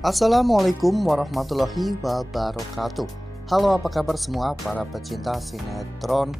Assalamualaikum warahmatullahi wabarakatuh. Halo apa kabar semua para pecinta sinetron?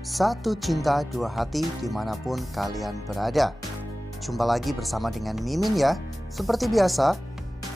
Satu Cinta Dua Hati di mana pun kalian berada. Jumpa lagi bersama dengan Mimin ya. Seperti biasa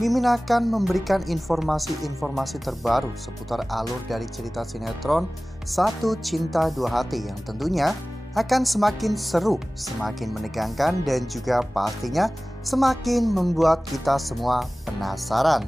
Mimin akan memberikan informasi-informasi terbaru seputar alur dari cerita sinetron Satu Cinta Dua Hati yang tentunya akan semakin seru, semakin menegangkan dan juga pastinya semakin membuat kita semua penasaran.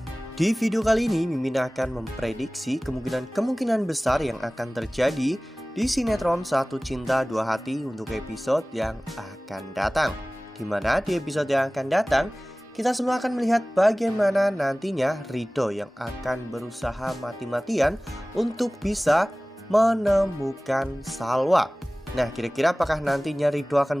Di video kali ini Mimin akan memprediksi kemungkinan-kemungkinan besar yang akan terjadi di sinetron Satu Cinta Dua Hati untuk episode yang akan datang. Di mana di episode yang akan datang, kita semua akan melihat bagaimana nantinya Rido yang akan berusaha mati-matian untuk bisa menemukan Salwa. Nah, kira-kira apakah nantinya Rido akan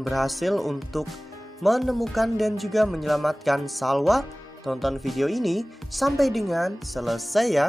berhasil untuk menemukan dan juga menyelamatkan Salwa? Tonton video ini sampai dengan selesai ya.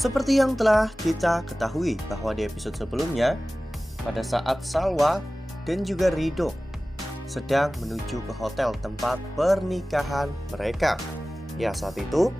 Seperti yang telah kita ketahui bahwa di episode sebelumnya, pada saat Salwa dan juga Rido sedang menuju ke hotel tempat pernikahan mereka. Ya, saat itu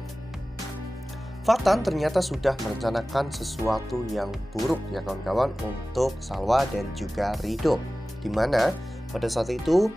Fatan ternyata sudah merencanakan sesuatu yang buruk ya kawan-kawan untuk Salwa dan juga Rido. Di mana pada saat itu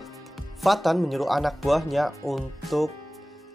Fatan menyuruh anak buahnya untuk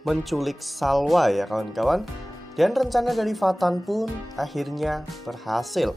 menculik Salwa ya kawan-kawan. Dan rencana dari Fatan pun akhirnya berhasil.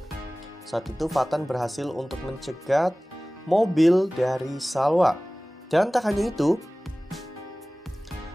Saat itu Fatan berhasil untuk mencegat mobil dari Salwa dan tak hanya itu,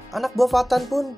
anak buah Fatan pun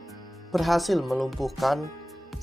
berhasil melumpuhkan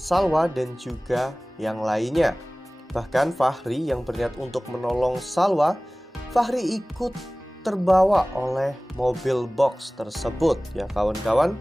Salwa dan juga yang lainnya. Bahkan Fahri yang berniat untuk menolong Salwa, Fahri ikut terbawa oleh mobil box tersebut ya kawan-kawan.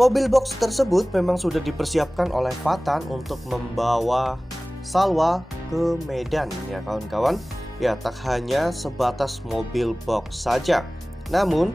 Mobil box tersebut memang sudah dipersiapkan oleh Fatan untuk membawa Salwa ke Medan ya kawan-kawan. Ya tak hanya sebatas mobil box saja namun,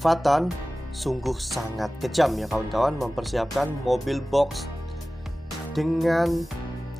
Fatan sungguh sangat kejam ya kawan-kawan mempersiapkan mobil box dengan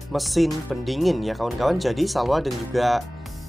mesin pendingin ya kawan-kawan. Jadi Salwa dan juga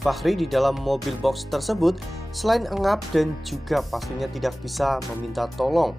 Fahri di dalam mobil box tersebut selain engap dan juga pastinya tidak bisa meminta tolong.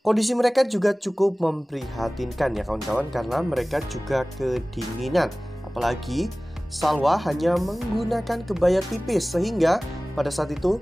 Kondisi mereka juga cukup memprihatinkan ya kawan-kawan karena mereka juga kedinginan. Apalagi Salwa hanya menggunakan kebaya tipis sehingga pada saat itu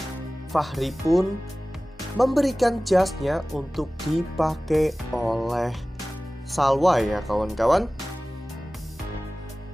Fahri pun memberikan jasnya untuk dipakai oleh Salwa ya kawan-kawan.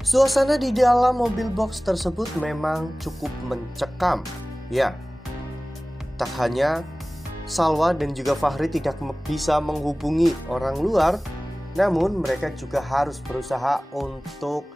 Suasana di dalam mobil box tersebut memang cukup mencekam. Ya, tak hanya Salwa dan juga Fahri tidak bisa menghubungi orang luar, namun mereka juga harus berusaha untuk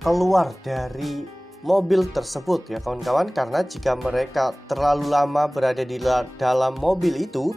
keluar dari mobil tersebut ya kawan-kawan karena jika mereka terlalu lama berada di dalam mobil itu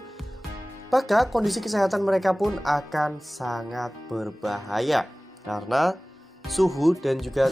maka kondisi kesehatan mereka pun akan sangat berbahaya karena suhu dan juga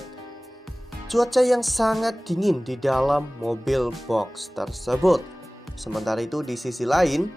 cuaca yang sangat dingin di dalam mobil box tersebut. Sementara itu di sisi lain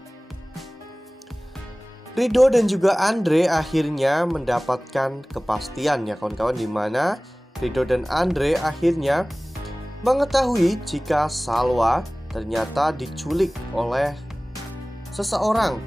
Rido dan juga Andre akhirnya mendapatkan kepastian ya kawan-kawan di mana Rido dan Andre akhirnya mengetahui jika Salwa ternyata diculik oleh seseorang.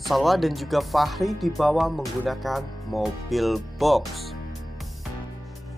Salwa dan juga Fahri dibawa menggunakan mobil box.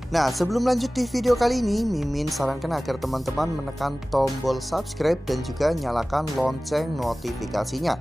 Nah, sebelum lanjut di video kali ini, Mimin sarankan agar teman-teman menekan tombol subscribe dan juga nyalakan lonceng notifikasinya.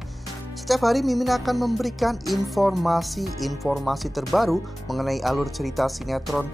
Setiap hari Mimin akan memberikan informasi-informasi terbaru mengenai alur cerita sinetron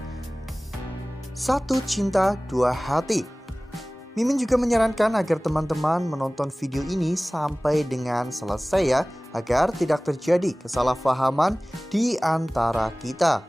satu Cinta Dua Hati. Mimin juga menyarankan agar teman-teman menonton video ini sampai dengan selesai ya, agar tidak terjadi kesalahpahaman di antara kita.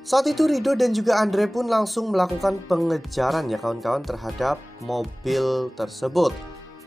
Saat itu Rido dan juga Andre pun langsung melakukan pengejaran ya kawan-kawan terhadap mobil tersebut.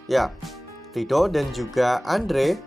Ya, Rido dan juga Andre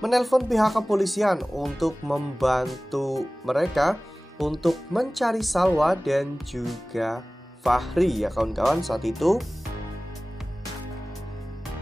menelpon pihak kepolisian untuk membantu mereka untuk mencari Salwa dan juga Fahri ya kawan-kawan saat itu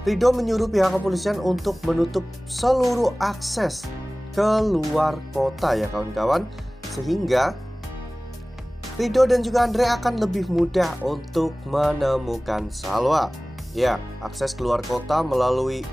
Rido menyuruh pihak kepolisian untuk menutup seluruh akses keluar kota ya kawan-kawan. Sehingga Rido dan juga Andre akan lebih mudah untuk menemukan Salwa. Ya, akses keluar kota melalui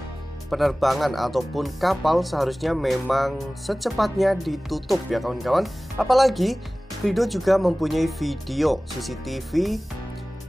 penerbangan ataupun kapal seharusnya memang secepatnya ditutup ya kawan-kawan Apalagi Rido juga mempunyai video CCTV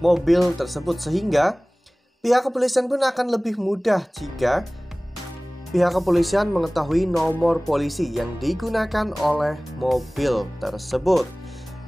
mobil tersebut sehingga pihak kepolisian pun akan lebih mudah jika pihak kepolisian mengetahui nomor polisi yang digunakan oleh mobil tersebut.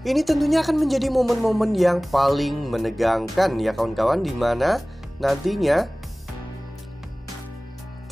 Ini tentunya akan menjadi momen-momen yang paling menegangkan ya kawan-kawan di mana nantinya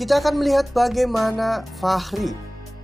kita akan melihat bagaimana Fahri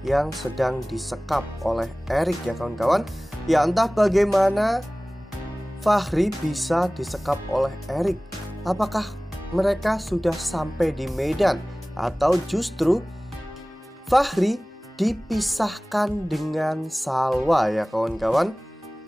yang sedang disekap oleh Erik ya kawan-kawan Ya entah bagaimana Fahri bisa disekap oleh Erik. Apakah mereka sudah sampai di Medan atau justru Fahri dipisahkan dengan Salwa ya kawan-kawan?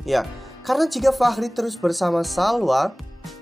Ya, karena jika Fahri terus bersama Salwa,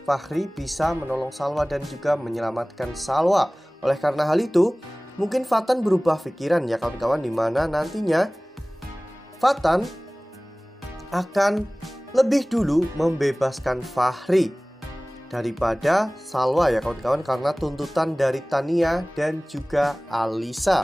Fahri bisa menolong Salwa dan juga menyelamatkan Salwa. Oleh karena hal itu, mungkin Fatan berubah pikiran ya kawan-kawan di mana nantinya Fatan akan lebih dulu membebaskan Fahri daripada Salwa ya kawan-kawan karena tuntutan dari Tania dan juga Alisa.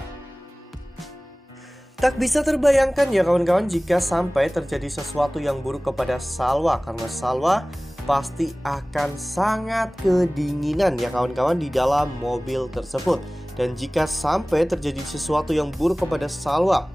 Tak bisa terbayangkan ya kawan-kawan jika sampai terjadi sesuatu yang buruk kepada Salwa karena Salwa pasti akan sangat kedinginan ya kawan-kawan di dalam mobil tersebut. Dan jika sampai terjadi sesuatu yang buruk kepada Salwa,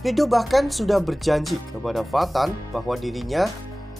Rido bahkan sudah berjanji kepada Fatan bahwa dirinya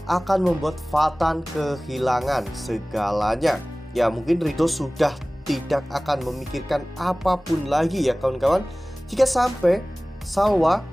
akan membuat Fatan kehilangan segalanya. Ya mungkin Rido sudah tidak akan memikirkan apa pun lagi ya kawan-kawan Jika sampai Salwa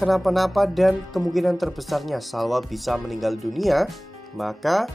kenapa-napa dan kemungkinan terbesarnya Salwa bisa meninggal dunia Maka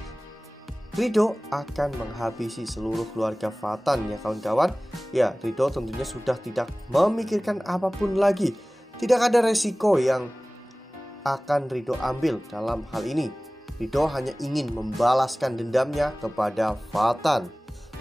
Rido akan menghabisi seluruh keluarga Fatan ya kawan-kawan Ya Rido tentunya sudah tidak memikirkan apa pun lagi tidak ada resiko yang akan Rido ambil dalam hal ini. Rido hanya ingin membalaskan dendamnya kepada Fatan.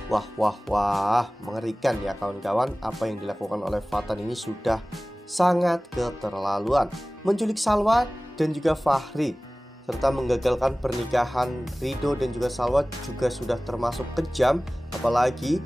Wah, wah, wah, mengerikan ya kawan-kawan. Apa yang dilakukan oleh Fatan ini sudah sangat keterlaluan. Menculik Salwa dan juga Fahri serta menggagalkan pernikahan Rido dan juga Salwa juga sudah termasuk kejam. Apalagi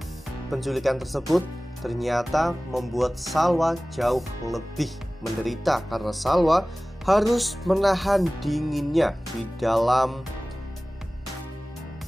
penculikan tersebut ternyata membuat Salwa jauh lebih menderita karena Salwa harus menahan dinginnya di dalam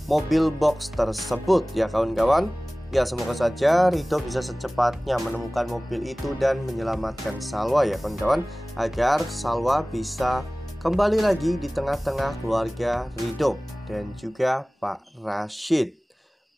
mobil box tersebut. Ya kawan-kawan. Ya semoga saja Rido bisa secepatnya menemukan mobil itu dan menyelamatkan Salwa ya kawan-kawan Agar Salwa bisa kembali lagi di tengah-tengah keluarga Rido dan juga Pak Rashid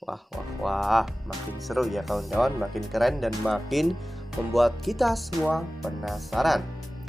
Wah wah wah makin seru ya kawan-kawan makin keren dan makin membuat kita semua penasaran.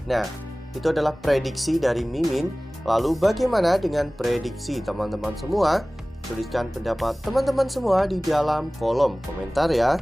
Nah, itu adalah prediksi dari Mimin. Lalu bagaimana dengan prediksi teman-teman semua? Tuliskan pendapat teman-teman semua di dalam kolom komentar ya.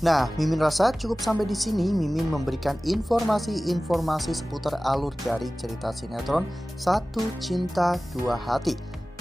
Nah, Mimin rasa cukup sampai di sini Mimin memberikan informasi-informasi seputar alur dari cerita sinetron Satu Cinta Dua Hati.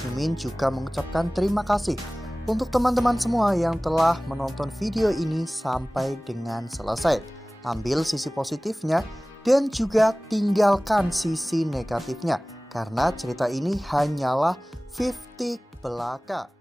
Mimin juga mengucapkan terima kasih untuk teman-teman semua yang telah menonton video ini sampai dengan selesai. Ambil sisi positifnya dan juga tinggalkan sisi negatifnya karena cerita ini hanyalah 50 belaka.